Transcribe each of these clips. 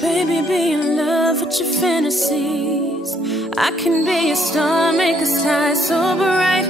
Baby, be in love with your fantasies. I can be a star, make a sky so bright.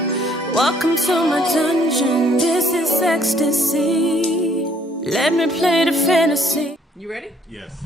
Welcome to my dungeon. This is ecstasy. Let me play the fantasy. You ready? Yes.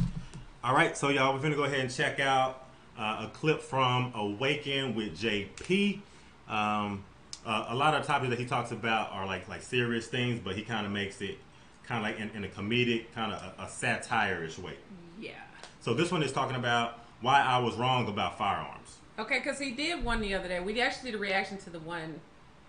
All right, so y'all, we're gonna go ahead and check out uh, a clip from Awaken with JP. Um, uh, a lot of topics that he talks about are like like serious things, but he kind of makes it kind of like in, in a comedic, kind of a, a satire-ish way. Yeah. So this one is talking about why I was wrong about firearms. Okay, because he did one the other day. We actually did a reaction to the one.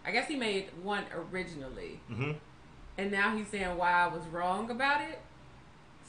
I guess he made one originally, hmm and now he's saying why I was wrong about it.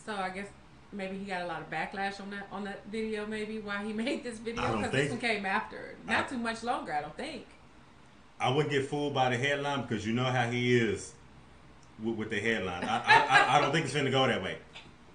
So I guess maybe he got a lot of backlash on that on that video. Maybe why he made this video because this one came after, not I- too much longer. I don't think. I wouldn't get fooled by the headline because you know how he is with, with the headline. I, I, I, I don't think it's going to go that way.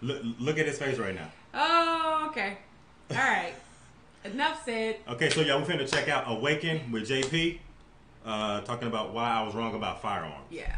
Look, look at his face right now. Oh, okay. All right. Enough said. Okay, so y'all, we're finna check out Awaken with JP, uh, talking about why I was wrong about firearms. Yeah.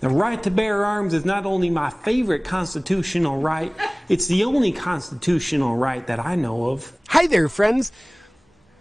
The right to bear arms is not only my favorite constitutional right, it's the only constitutional right that I know of. Hi there, friends.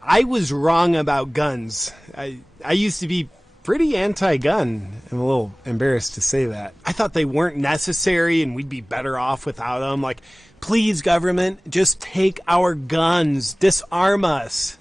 I was wrong about guns. I I used to be pretty anti-gun. I'm a little embarrassed to say that. I thought they weren't necessary and we'd be better off without them. Like, please, government, just take our guns, disarm us.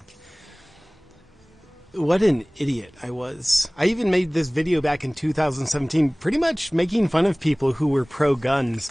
What an idiot I was. I even made this video back in 2017, pretty much making fun of people who were pro guns.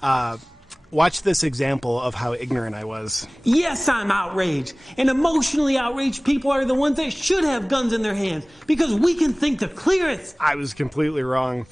Uh, watch this example of how ignorant I was. Yes, I'm outraged. And emotionally outraged people are the ones that should have guns in their hands because we can think the clearest. I was completely wrong,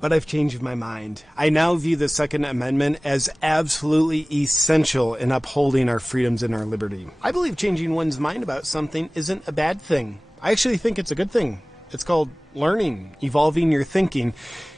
but I've changed my mind. I now view the Second Amendment as absolutely essential in upholding our freedoms and our liberty. I believe changing one's mind about something isn't a bad thing. I actually think it's a good thing. It's called learning, evolving your thinking,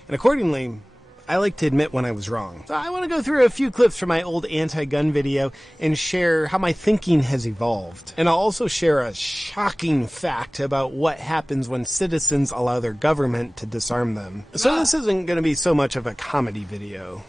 and accordingly, I like to admit when I was wrong. So I want to go through a few clips from my old anti-gun video and share how my thinking has evolved. And I'll also share a shocking fact about what happens when citizens allow their government to disarm them. So this isn't going to be so much of a comedy video.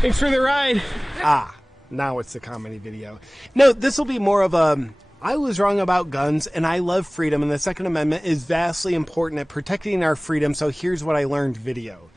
Thanks for the ride. Ah, now it's a comedy video. No, this will be more of a. I was wrong about guns, and I love freedom, and the Second Amendment is vastly important at protecting our freedom. So here's what I learned video.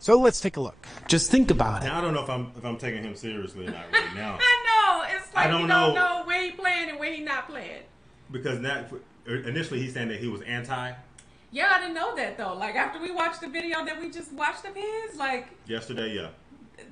So let's take a look. Just think about it. I don't know if I'm if I'm taking him seriously or not right now I know. It's like I don't you don't know. know where he playing and where he not playing. because that initially he's saying that he was anti Yeah, I didn't know that though. Like after we watched the video that we just watched of his, like yesterday. Yeah,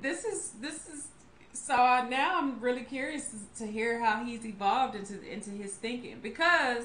this is this is so uh, now I'm really curious to hear how he's evolved into into his thinking because.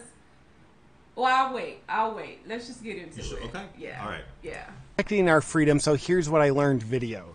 Well, I'll wait. I'll wait. Let's just get into You sure? it. Okay. Yeah. All right. Yeah. Protecting our freedom. So here's what I learned video.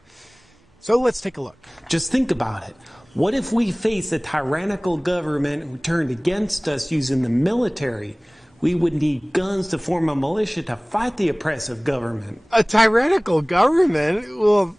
So let's take a look. Just think about it. What if we face a tyrannical government who turned against us using the military? We would need guns to form a militia to fight the oppressive government. A tyrannical government? Well,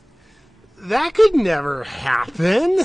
that could never happen.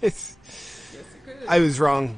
It's, I was wrong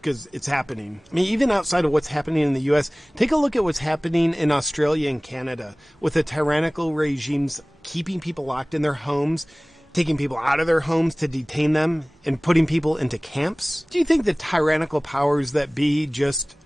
because it's happening. I mean, even outside of what's happening in the U.S., take a look at what's happening in Australia and Canada with the tyrannical regimes keeping people locked in their homes, taking people out of their homes to detain them, and putting people into camps. Do you think the tyrannical powers that be just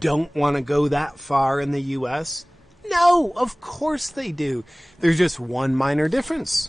don't want to go that far in the U.S.? No, of course they do. There's just one minor difference.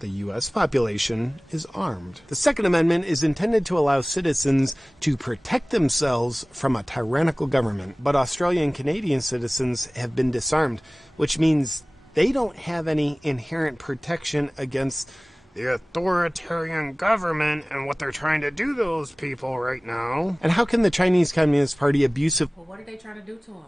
The U.S. population is armed. The Second Amendment is intended to allow citizens to protect themselves from a tyrannical government, but Australian and Canadian citizens have been disarmed, which means they don't have any inherent protection against the authoritarian government and what they're trying to do to those people right now. And how can the Chinese Communist Party abusive Well, what are they trying to do to them?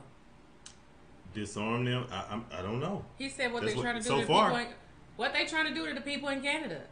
disarm them. I, I'm, I don't know. He said what That's they what- trying to do so to the far. people. In, what they trying to do to the people in Canada?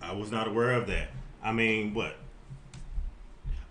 I was not aware of that. I mean, what?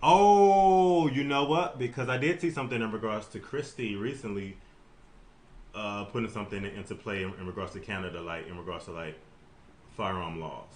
Oh, you know what? Because I did see something in regards to Christie recently, uh, putting something into play in, in regards to Canada, like in regards to like firearm laws.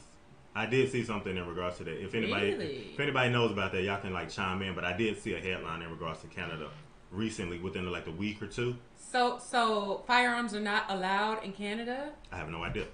I did see something in regards to that. If anybody, Really? if anybody knows about that, y'all can like chime in. But I did see a headline in regards to Canada recently within like a week or two. So, so firearms are not allowed in Canada. I have no idea.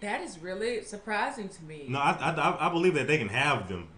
That is really surprising to me. No, I, I, I believe that they can have them.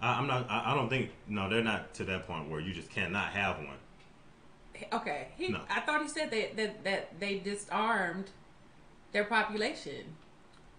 I, I'm not. I, I don't think. No, they're not to that point where you just cannot have one. Okay, he. No. I thought he said that that that they disarmed their population.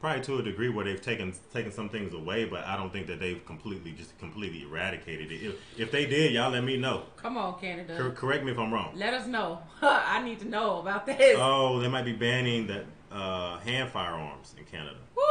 Probably to a degree where they've taken taken some things away, but I don't think that they've completely just completely eradicated it. If, if they did, y'all let me know. Come on, Canada. Cor- correct me if I'm wrong. Let us know. I need to know about this. Oh, they might be banning that uh, hand firearms in Canada. Woo!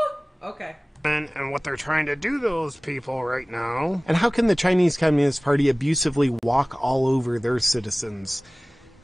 Okay. and, and what they're trying to do to those people right now. And how can the Chinese Communist Party abusively walk all over their citizens?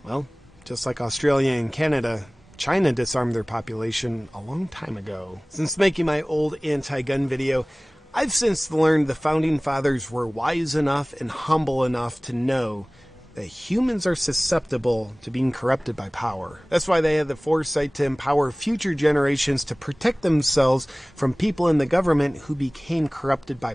Well, just like Australia and Canada, China disarmed their population a long time ago. Since making my old anti gun video, I've since learned the founding fathers were wise enough and humble enough to know that humans are susceptible to being corrupted by power. That's why they had the foresight to empower future generations to protect themselves from people in the government who became corrupted by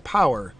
power.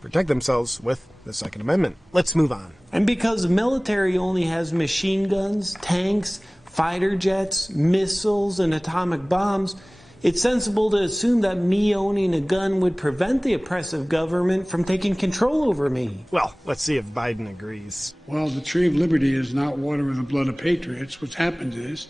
Protect themselves with the Second Amendment. Let's move on. And because military only has machine guns, tanks, fighter jets, missiles, and atomic bombs, it's sensible to assume that me owning a gun would prevent the oppressive government from taking control over me. Well, let's see if Biden agrees. Well, the tree of liberty is not water with the blood of patriots. What's happened is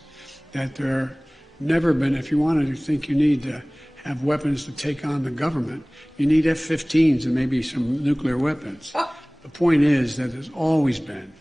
that there never been, if you want to think you need to have weapons to take on the government, you need F 15s and maybe some nuclear weapons. Ah. The point is that there's always been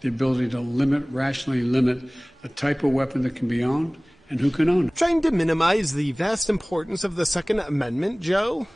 the ability to limit, rationally limit the type of weapon that can be owned and who can own it. Trying to minimize the vast importance of the Second Amendment, Joe?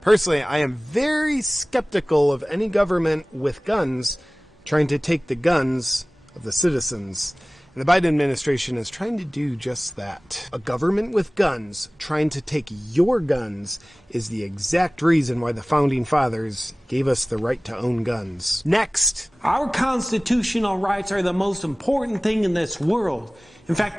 Personally, I am very skeptical of any government with guns trying to take the guns of the citizens. The Biden administration is trying to do just that. A government with guns trying to take your guns is the exact reason why the founding fathers gave us the right to own guns. Next, Our constitutional rights are the most important thing in this world. In fact,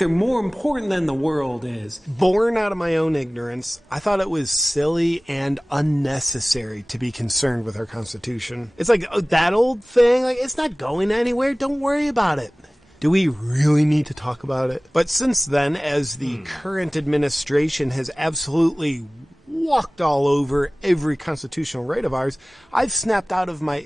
they're more important than the world is. born out of my own ignorance, I thought it was silly and unnecessary to be concerned with our Constitution. It's like oh, that old thing, like it's not going anywhere, don't worry about it. Do we really need to talk about it? But since then, as the hmm. current administration has absolutely walked all over every constitutional right of ours, I've snapped out of my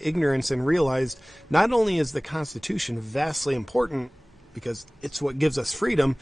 ignorance and realized not only is the Constitution vastly important because it's what gives us freedom,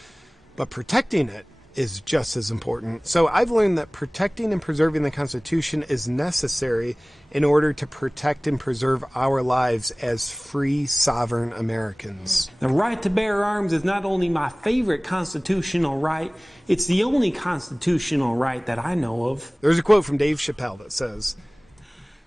but protecting it is just as important. So I've learned that protecting and preserving the Constitution is necessary in order to protect and preserve our lives as free, sovereign Americans. The right to bear arms is not only my favorite constitutional right, it's the only constitutional right that I know of. There's a quote from Dave Chappelle that says,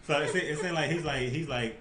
So it's it seems like he's like he's like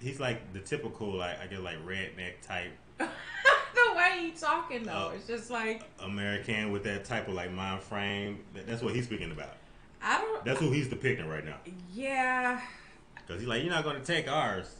he's like the typical like I guess like redneck type the way he talking though, Oh. it's just like American with that type of like mind frame. That's what he's speaking about. I don't. That's who he's depicting right now. yeah. Because he's like, you're not going to take ours.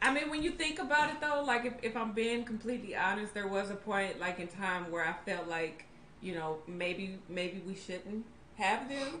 I mean, when you think about it, though, like if, if I'm being completely honest, there was a point, like in time, where I felt like, you know, maybe maybe we shouldn't have them,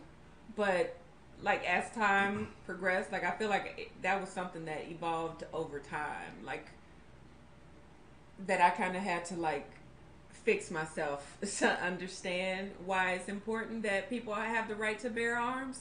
but like as time progressed, like I feel like it, that was something that evolved over time, like that I kind of had to like fix myself to understand why it's important that people have the right to bear arms,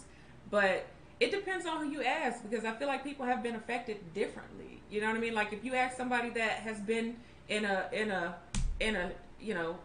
but it depends on who you ask because I feel like people have been affected differently. You know what I mean? Like if you ask somebody that has been in a in a in a you know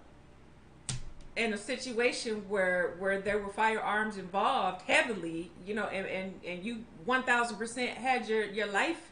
in a situation where where there were firearms involved heavily, you know, and and, and you one thousand percent had your your life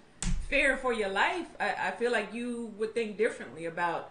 fear for your life, I, I feel like you would think differently about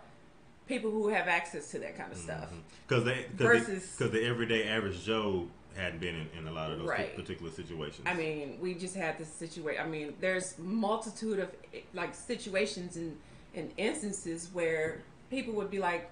people who have access to that kind of mm-hmm. stuff. Because they, cause Versus- the, cause the everyday average Joe hadn't been in, in a lot of those Right. particular situations. I mean, we just had this situation. I mean, there's multitude of eh, like situations and and instances where people would be like,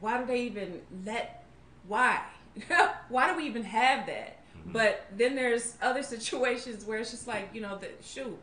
"Why do they even let? Why? why do we even have that?" Mm-hmm. But then there's other situations where it's just like, you know, that shoot.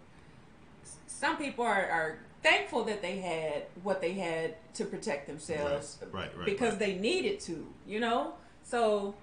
Some people are, are thankful that they had what they had to protect themselves Right, right, right, because right. they needed to, you know. So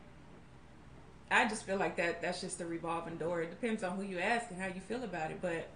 I just feel like that that's just a revolving door. It depends on who you ask and how you feel about it. But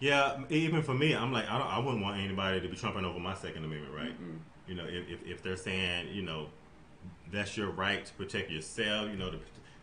Yeah, even for me, I'm like, I, don't, I wouldn't want anybody to be trumping over my Second Amendment right. You know, if, if, if they're saying, you know, that's your right to protect yourself, you know, to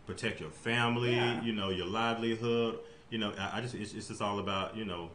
protect your family, Yeah. you know, your livelihood, you know, I, I just, it's, it's just all about, you know,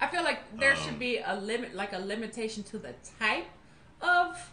I feel like there Um, should be a limit, like a limitation to the type of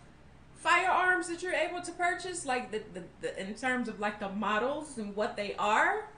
firearms that you're able to purchase, like the, the, the in terms of like the models and what they are.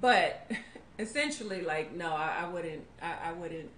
But essentially, like, no, I, I wouldn't. I, I wouldn't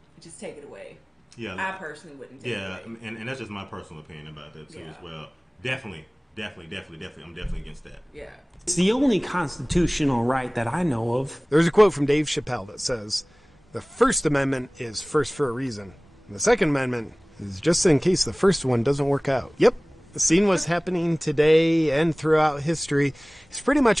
just take it away. yeah, I personally wouldn't. Take yeah, it away. and, and that's just my personal opinion about that too Yeah. as well. Definitely, definitely, definitely, definitely, I'm definitely against that. yeah. It's the only constitutional right that I know of. There's a quote from Dave Chappelle that says, "The First Amendment is first for a reason. The Second Amendment is just in case the first one doesn't work out." Yep. Seeing what's happening today and throughout history has pretty much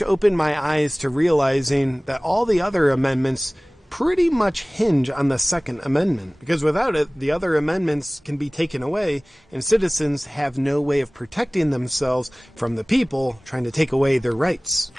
opened my eyes to realizing that all the other amendments pretty much hinge on the Second Amendment. Because without it, the other amendments can be taken away, and citizens have no way of protecting themselves from the people trying to take away their rights.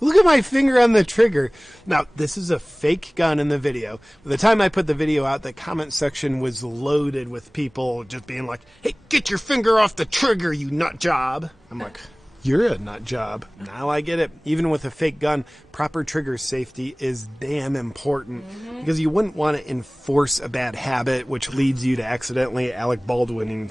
Look at my finger on the trigger. Now, this is a fake gun in the video. By the time I put the video out, the comment section was loaded with people just being like, hey, get your finger off the trigger, you nut job. I'm like, you're a nut job. Now I get it. Even with a fake gun, proper trigger safety is damn important mm-hmm. because you wouldn't want to enforce a bad habit which leads you to accidentally Alec Baldwining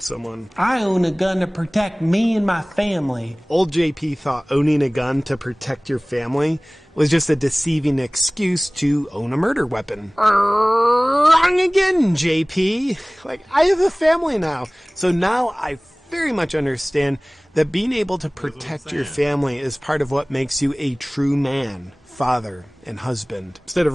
someone. I own a gun to protect me and my family. Old JP thought owning a gun to protect your family was just a deceiving excuse to own a murder weapon. Wrong again, JP. Like, I have a family now. So now I very much understand that being able to protect your family is part of what makes you a true man, father, and husband, instead of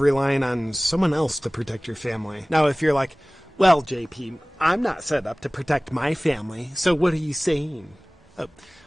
relying on someone else to protect your family. Now, if you're like, well, JP, I'm not set up to protect my family, so what are you saying? Uh,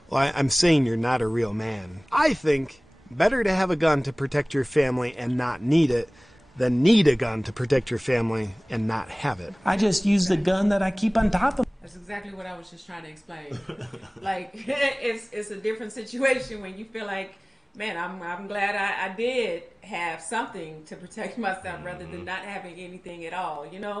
well, I, I'm saying you're not a real man. I think better to have a gun to protect your family and not need it than need a gun to protect your family and not have it. I just use the gun that I keep on top of That's exactly what I was just trying to explain. like it's it's a different situation when you feel like, man, I'm I'm glad I, I did have something to protect myself rather than mm-hmm. not having anything at all. You know,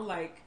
like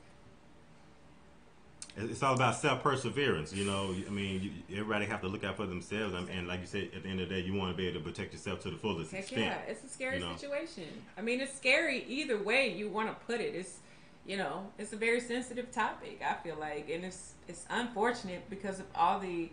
It's all about self perseverance. You know, I mean, you, everybody have to look out for themselves, and, and like you said, at the end of the day, you want to be able to protect yourself to the fullest heck extent. yeah, it's a scary you know. situation. I mean, it's scary either way you want to put it. It's you know, it's a very sensitive topic. I feel like, and it's it's unfortunate because of all the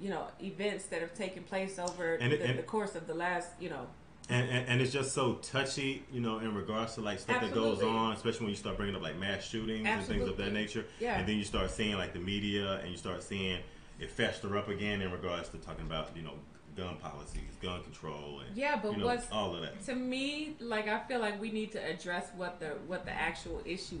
you know events that have taken place over And the, and- the course of the last you know And, and, and it's just so touchy, you know, in regards to like stuff that goes on, especially when you start bringing up like mass shootings and things of that nature. Yeah. And then you start seeing like the media and you start seeing it fester up again in regards to talking about, you know, gun policies, gun control, and Yeah, but you know, what's all of that. to me like I feel like we need to address what the what the actual issue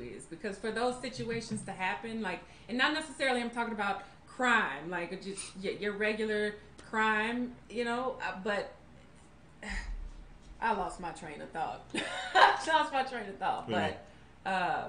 is because for those situations to happen, like, and not necessarily I'm talking about crime, like just your, your regular crime, you know, uh, but. I lost my train of thought. I lost my train of thought, but uh,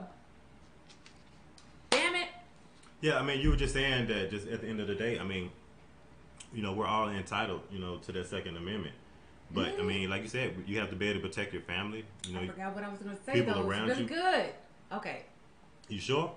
damn it, Yeah, I mean, you were just saying that just at the end of the day, I mean, you know, we're all entitled, you know, to that Second Amendment. But I mean, like you said, you have to be able to protect your family. You know, I forgot what I was going to say. People though. Around really you. good. Okay, you sure?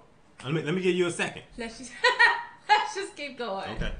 Let me let me give you a second. let's just let's just keep going. Okay.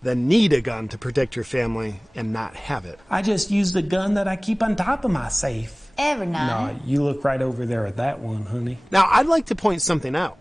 Than need a gun to protect your family and not have it. I just use the gun that I keep on top of my safe. Every night. No, you look right over there at that one, honey. Now, I'd like to point something out.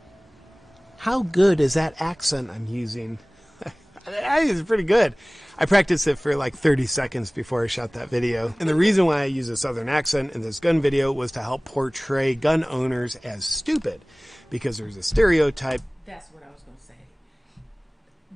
How good is that accent I'm using? I think it's pretty good. I practiced it for like 30 seconds before I shot that video. And the reason why I use a southern accent in this gun video was to help portray gun owners as stupid. Because there's a stereotype That's what I was gonna say.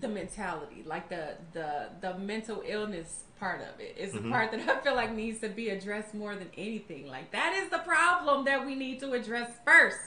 The mentality, like the the the mental illness part of it, is the part that I feel like needs to be addressed more than anything. Like that is the problem that we need to address first.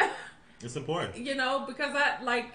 It's important. You know, because I like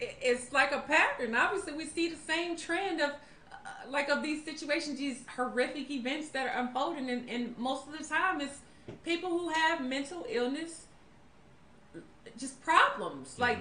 it- it's like a pattern. Obviously, we see the same trend of uh, like of these situations, these horrific events that are unfolding, and, and most of the time, it's people who have mental illness, just problems. Like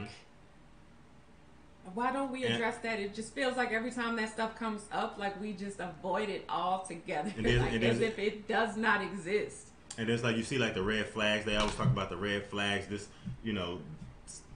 Why don't we And- address that? It just feels like every time that stuff comes up, like we just avoid it altogether, It is- like it as is- if it does not exist. And it's like you see like the red flags. They always talk about the red flags. This, you know,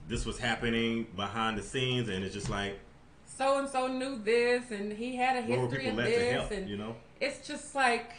this was happening behind the scenes, and it's just like So and so knew this, and he had a history people of this, help? and You know, it's just like,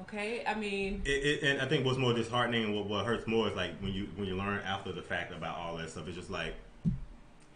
okay, I mean, it, it, and I think what's more disheartening and what, what hurts more is like when you when you learn after the fact about all that stuff. It's just like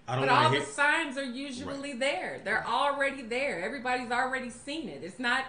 I don't but all want the signs are usually there. They're already there. Everybody's already seen it. It's not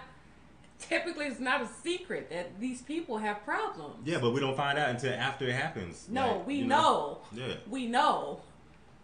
typically it's not a secret that these people have problems. Yeah, but we don't find out until after it happens. No, Like, we you know. Yeah, We know.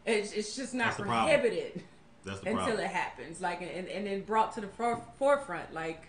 It's, it's just not That's the problem. prohibited until problem. it happens. Like and, and then brought to the for, forefront. Like,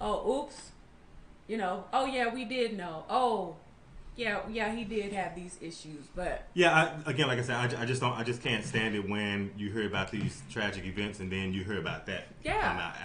oh, oops. You know, oh yeah, we did know. Oh, yeah, yeah, he did have these issues, but Yeah, I, again, like I said, I, I just don't, I just can't stand it when you hear about these tragic events and then you hear about that yeah,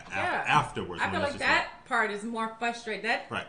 out a- a- yeah. afterwards. I feel like just that part is more frustrating. That right.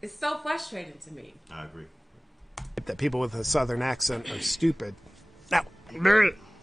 it's so frustrating to me. I agree. that people with a southern accent are stupid. Now,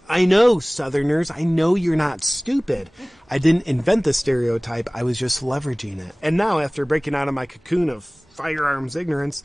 I know southerners. I know you're not stupid. I didn't invent the stereotype. I was just leveraging it. And now, after breaking out of my cocoon of firearms ignorance,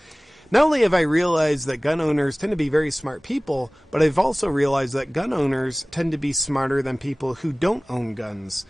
not only have I realized that gun owners tend to be very smart people, but I've also realized that gun owners tend to be smarter than people who don't own guns.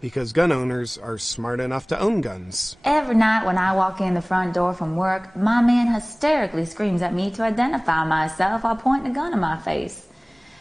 Because gun owners are smart enough to own guns. Every night when I walk in the front door from work, my man hysterically screams at me to identify myself while pointing a gun in my face.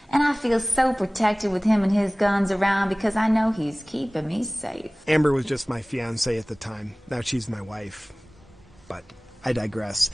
And I feel so protected with him and his guns around because I know he's keeping me safe. Amber was just my fiance at the time. Now she's my wife. But I digress.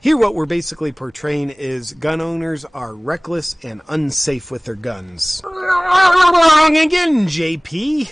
Here, what we're basically portraying is gun owners are reckless and unsafe with their guns. Wrong again, JP.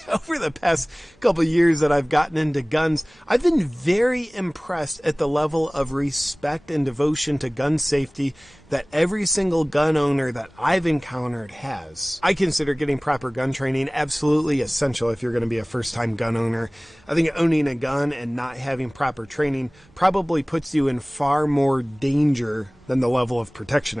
Over the past couple years that I've gotten into guns, I've been very impressed at the level of respect and devotion to gun safety that every single gun owner that I've encountered has. I consider getting proper gun training absolutely essential if you're going to be a first time gun owner. I think owning a gun and not having proper training probably puts you in far more danger than the level of protection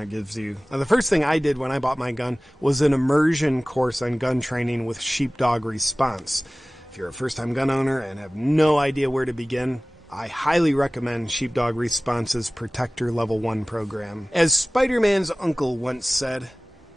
it gives you. Now, the first thing I did when I bought my gun was an immersion course on gun training with Sheepdog Response. If you're a first time gun owner and have no idea where to begin, I highly recommend Sheepdog Response's Protector Level 1 program. As Spider Man's uncle once said,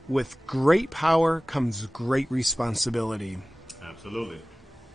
with great power comes great responsibility. Absolutely.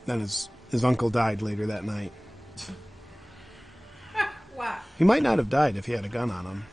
Then his, his uncle died later that night. Why? He might not have died if he had a gun on him.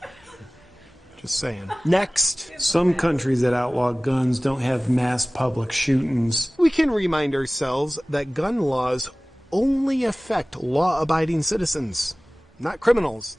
Just saying. Next, Some countries that outlaw guns don't have mass public shootings. we can remind ourselves that gun laws only affect law abiding citizens, not criminals.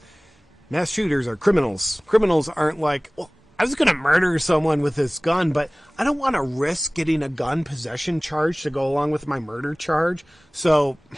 Mass shooters are criminals. Criminals aren't like, well, I was going to murder someone with this gun, but I don't want to risk getting a gun possession charge to go along with my murder charge, so I'm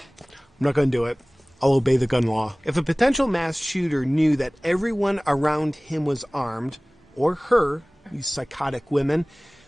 not going to do it. I'll obey the gun law. If a potential mass shooter knew that everyone around him was armed, or her, you psychotic women,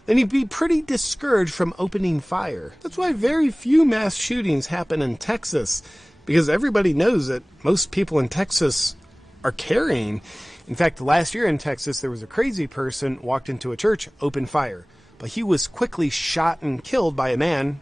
then he'd be pretty discouraged from opening fire. That's why very few mass shootings happen in Texas, because everybody knows that most people in Texas are carrying. In fact, last year in Texas, there was a crazy person walked into a church, opened fire, but he was quickly shot and killed by a man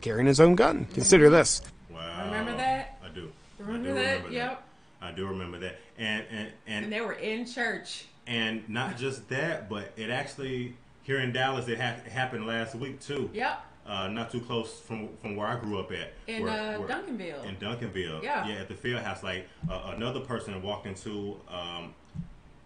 carrying his own gun. Consider this. Wow. Remember that? I do. Remember I do that? Remember Yep. I do remember that. And and and And they were in church. and not just that, but it actually here in Dallas it, ha- it happened last week too. Yep. Uh, not too close from from where I grew up at. In, uh, Duncanville. In Duncanville. Yeah. Yeah, at the field house. Like uh, another person walked into um,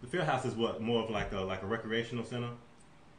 the field house is what more of like a like a recreational center.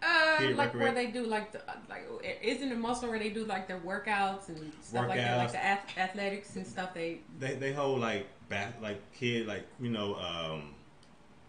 Uh, Kid like where they do like the like isn't it mostly where they do like their workouts and stuff like that, like the ath- athletics and stuff. They They they hold like ba- like kid like you know um,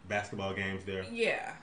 basketball games there. yeah.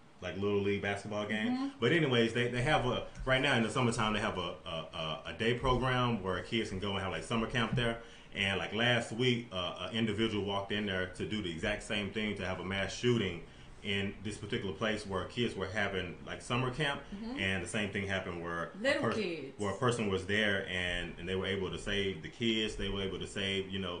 Like little league basketball game. Mm-hmm. But anyways, they, they have a right now in the summertime they have a, a, a, day program where kids can go and have like summer camp there. And like last week, uh, an individual walked in there to do the exact same thing to have a mass shooting in this particular place where kids were having like summer camp, and the same thing happened where Mm-hmm. Little a pers- kids. where a person was there and and they were able to save the kids. They were able to save you know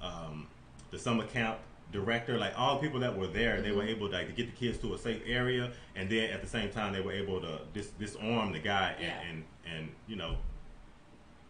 um, the summer camp director, like all the people that were there, they were mm-hmm. able to, like, to get the kids to a safe area, and then at the same time they were able to dis- disarm the guy, and, Yeah. and and you know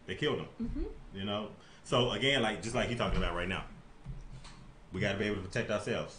they killed him. Mm-hmm. You know, so again, like just like you're talking about right now, we got to be able to protect ourselves.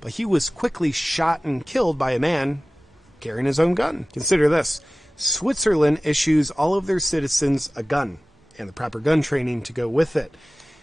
but he was quickly shot and killed by a man carrying his own gun. Consider this Switzerland issues all of their citizens a gun and the proper gun training to go with it.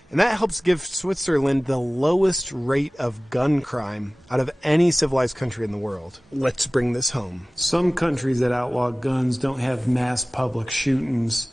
And that helps give Switzerland the lowest rate of gun crime out of any civilized country in the world. Let's bring this home. Some countries that outlaw guns don't have mass public shootings,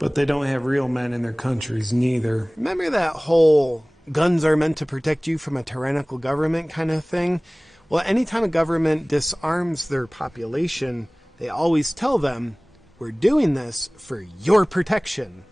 but they don't have real men in their countries neither. Remember that whole guns are meant to protect you from a tyrannical government kind of thing? Well, anytime a government disarms their population, they always tell them, we're doing this for your protection.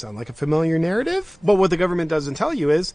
Sound like a familiar narrative? But what the government doesn't tell you is,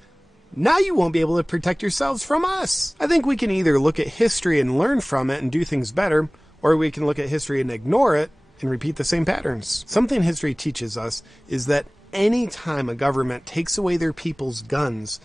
now you won't be able to protect yourselves from us. I think we can either look at history and learn from it and do things better, or we can look at history and ignore it and repeat the same patterns. Something history teaches us is that any time a government takes away their people's guns,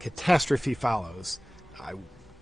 catastrophe follows. I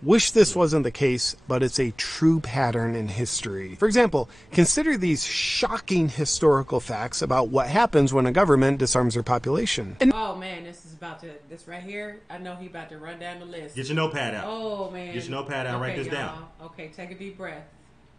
wish this wasn't the case, but it's a true pattern in history. For example, consider these shocking historical facts about what happens when a government disarms their population. In Oh man, this is about to this right here. I know he about to run down the list. Get your notepad out. Oh man. Get your notepad out, write Okay, this down. y'all. Okay, take a deep breath.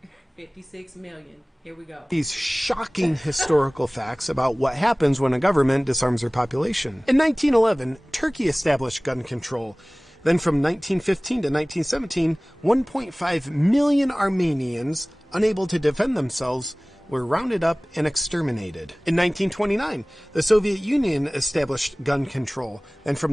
Fifty-six million. Here we go. these shocking historical facts about what happens when a government disarms their population. In 1911, Turkey established gun control. Then from 1915 to 1917, 1.5 million Armenians, unable to defend themselves, were rounded up and exterminated. In 1929, the Soviet Union established gun control. Then from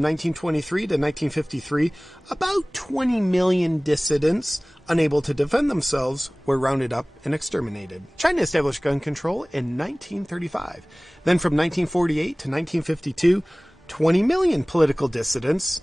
1923 to 1953, about 20 million dissidents, unable to defend themselves, were rounded up and exterminated. China established gun control in 1935. Then from 1948 to 1952, 20 million political dissidents,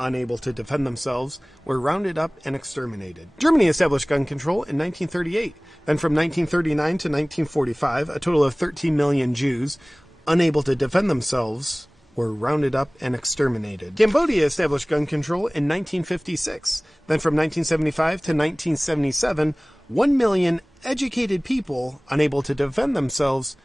unable to defend themselves, were rounded up and exterminated. Germany established gun control in 1938. Then from 1939 to 1945, a total of 13 million Jews, unable to defend themselves, were rounded up and exterminated. Cambodia established gun control in 1956. Then from 1975 to 1977, 1 million educated people, unable to defend themselves,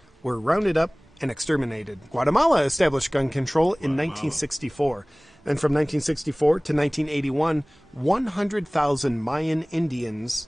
were rounded up and exterminated. Guatemala established gun control in 1964. Then from 1964 to 1981, 100,000 Mayan Indians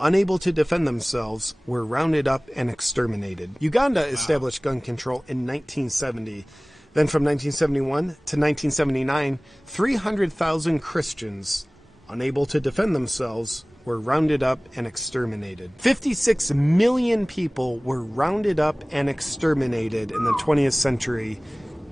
unable to defend themselves were rounded up and exterminated. Uganda established gun control in 1970. Then from 1971 to 1979, 300,000 Christians unable to defend themselves were rounded up and exterminated. 56 million people were rounded up and exterminated in the 20th century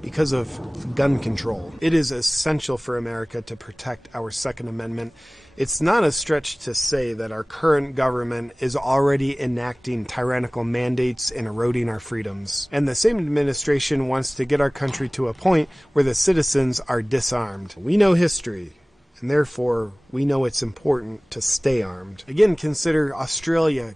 because of gun control. It is essential for America to protect our Second Amendment. It's not a stretch to say that our current government is already enacting tyrannical mandates and eroding our freedoms. And the same administration wants to get our country to a point where the citizens are disarmed. We know history. And therefore, we know it's important to stay armed. Again, consider Australia,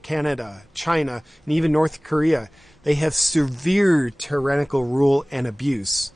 Canada, China, and even North Korea. They have severe tyrannical rule and abuse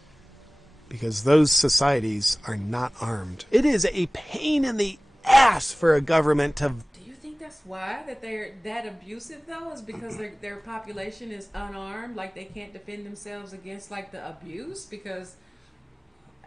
because those societies are not armed. It is a pain in the ass for a government to Do you think that's why that they're that abusive though? Is because their their population is unarmed, like they can't defend themselves against like the abuse? Because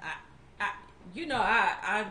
I, I you know, I I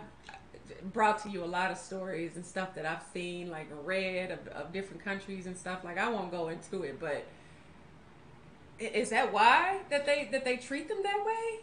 brought to you a lot of stories and stuff that I've seen, like read of, of different countries and stuff. Like I won't go into it, but i- is that why that they that they treat them that way?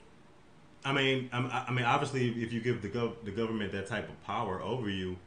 I mean, I'm- I, I mean, obviously, if you give the gov- the government that type of power over you,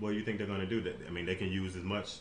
what do you think they're going to do? That I mean, they can use as much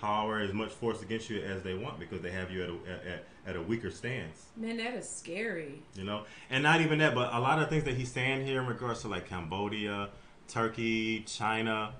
power, as much force against you as they want because they have you at a, at, at, at a weaker stance. Man, that is scary. You know, and not even that, but a lot of things that he's saying here in regards to like Cambodia, Turkey, China,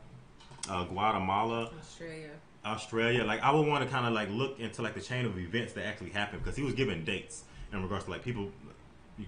uh, Guatemala. Australia. Australia. Like I would want to kind of like look into like the chain of events that actually happened because he was giving dates in regards to like people,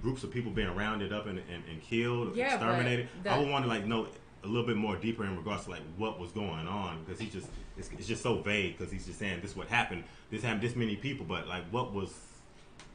groups of people being rounded up and, and, and killed, Yeah, exterminated. I would want to like know a little bit more deeper in regards to like what was going on because he just it's, it's just so vague because he's just saying this what happened, this happened, this many people, but like what was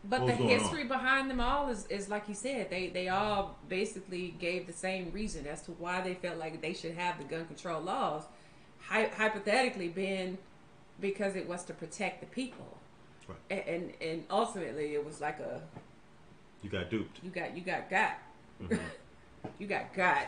but What the was going on? history behind them all is, is like you said, they they all basically gave the same reason as to why they felt like they should have the gun control laws. Hy- hypothetically, been because it was to protect the people, Right. A- and and ultimately it was like a You got duped. you got you got got Mm-hmm. you got got.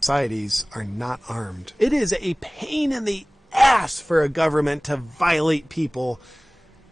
societies are not armed. It is a pain in the ass for a government to violate people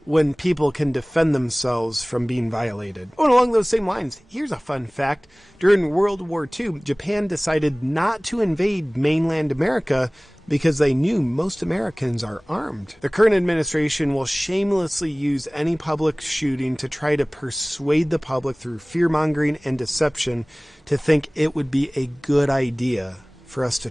when people can defend themselves from being violated. Oh, and along those same lines, here's a fun fact. During World War II, Japan decided not to invade mainland America because they knew most Americans are armed. The current administration will shamelessly use any public shooting to try to persuade the public through fear mongering and deception to think it would be a good idea for us to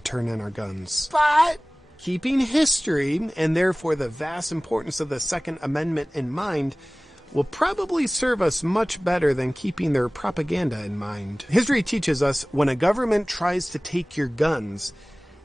turn in our guns. But keeping history and therefore the vast importance of the Second Amendment in mind will probably serve us much better than keeping their propaganda in mind. History teaches us when a government tries to take your guns,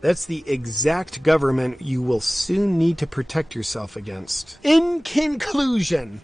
that's the exact government you will soon need to protect yourself against. In conclusion,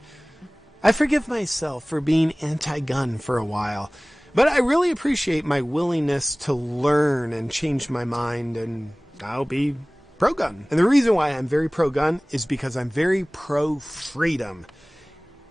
I forgive myself for being anti gun for a while, but I really appreciate my willingness to learn and change my mind, and I'll be pro gun. And the reason why I'm very pro gun is because I'm very pro freedom.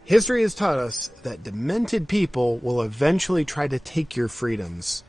History has taught us that demented people will eventually try to take your freedoms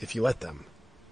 if you let them.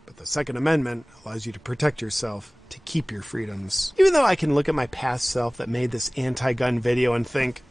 But the Second Amendment allows you to protect yourself to keep your freedoms. Even though I can look at my past self that made this anti gun video and think,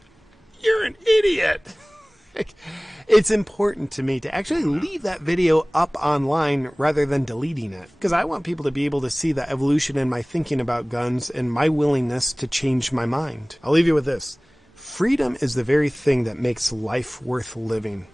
you're an idiot. Like, it's important to me to actually leave that video up online rather than deleting it because I want people to be able to see the evolution in my thinking about guns and my willingness to change my mind. I'll leave you with this. Freedom is the very thing that makes life worth living.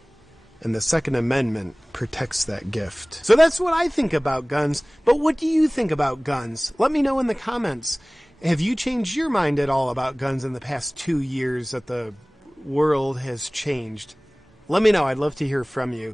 And the Second Amendment protects that gift. So that's what I think about guns. But what do you think about guns? Let me know in the comments. Have you changed your mind at all about guns in the past two years that the world has changed? Let me know. I'd love to hear from you.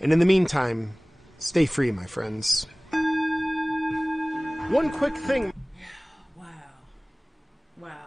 And in the meantime, stay free, my friends. One quick thing Wow. Wow.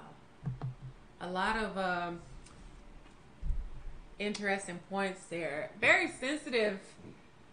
A lot of um, interesting points there. Very sensitive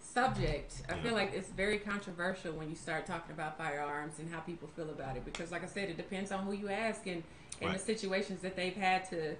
subject. I feel like it's very controversial when you start talking about firearms and how people feel about it because like I said it depends on who you ask and and Right. the situations that they've had to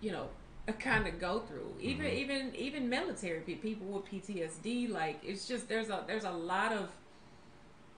you know a kind of go through. Even even even military people with PTSD like it's just there's a there's a lot of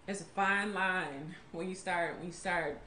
there's a fine line when you start when you start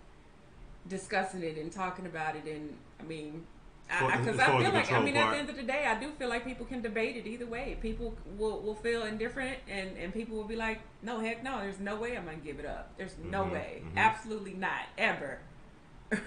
discussing it and talking about it. And I mean because as I, far feel like I mean at the end of the day I do feel like people can debate it either way. People will, will feel indifferent and and people will be like no heck no there's no way I'm gonna give it up. There's no Mhm, way. Mhm. absolutely not. Ever.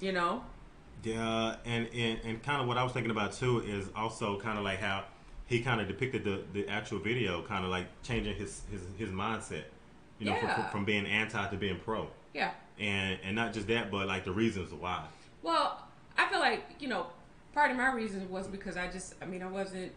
You know Yeah, and, and and kind of what I was thinking about too is also kind of like how he kind of depicted the, the actual video, kind of like changing his his, his mindset, you know, from, Yeah. from, from being anti to being pro, yeah and and not just that, but like the reasons why. Well, I feel like, you know, part of my reason was because I just, I mean, I wasn't,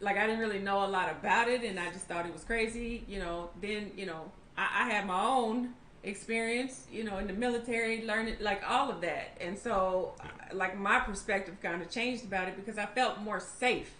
like, I didn't really know a lot about it and I just thought it was crazy. You know, then, you know, I, I had my own experience, you know, in the military, learning, like, all of that. And so, like, my perspective kind of changed about it because I felt more safe,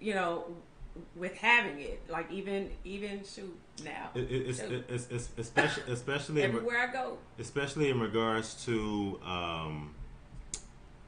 you know, with having it. Like, even, even, shoot, now. It, it, it's, Shoot. it's, it's especially especially in, Everywhere I go. especially in regards to um,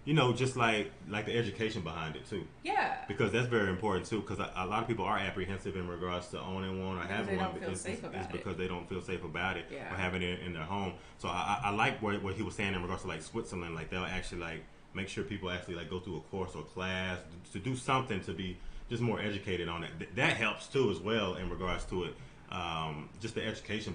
you know, just like like the education behind it too. Yeah. because that's very important too. Because a, a lot of people are apprehensive in regards to owning one or Because having one. It's, safe it's, about it's it. because they don't feel safe about it Yeah. or having it in their home. So I, I I like what, what he was saying in regards to like Switzerland. Like they'll actually like make sure people actually like go through a course or class to do something to be just more educated on it. Th- that helps too as well in regards to it. Um, just the education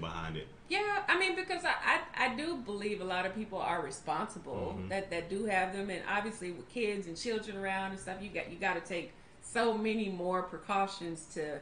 behind it. Yeah, I mean because I, I, I do believe a lot of people are responsible Mhm. that, that do have them and obviously with kids and children around and stuff you got you got to take so many more precautions to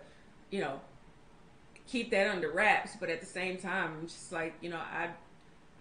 you know keep that under wraps but at the same time I'm just like you know I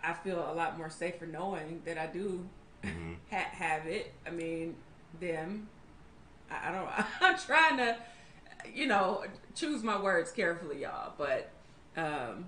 I feel a lot more safer knowing that I do Mhm. ha- have it I mean them I, I don't I'm trying to you know choose my words carefully y'all but um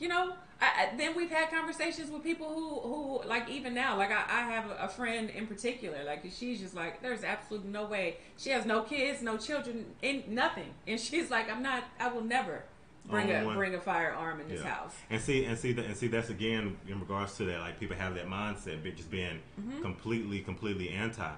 you know, I, then we've had conversations with people who, who like even now, like I, I have a, friend in particular, like she's just like, there's absolutely no way. She has no kids, no children, and nothing, and she's like, I'm not, I will never bring a one. bring a firearm in this Yeah. house. And see, and see, that, and see, that's again in regards to that. Like people have that mindset, but just being Mm-hmm. completely, completely anti.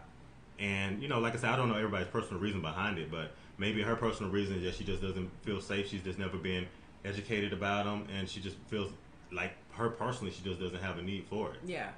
And you know, like I said, I don't know everybody's personal reason behind it, but maybe her personal reason is that she just doesn't feel safe. She's just never been educated about them, and she just feels like her personally, she just doesn't have a need for it. Yeah,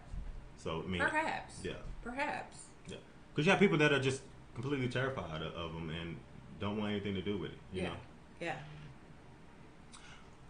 So I mean, perhaps. yeah, Perhaps. yeah, because you have people that are just completely terrified of, of them and don't want anything to do with it. You yeah. know. Yeah.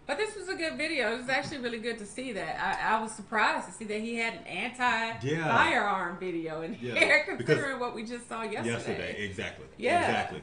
But this was a good video. It was actually really good to see that. I, I was surprised to see that he had an anti Yeah. firearm video in Yeah, here, because- considering what we just saw yesterday. Yesterday, exactly. Yeah. Exactly.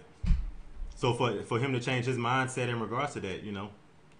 So for for him to change his mindset in regards to that, you know,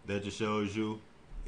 that just shows you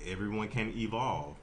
everyone can evolve.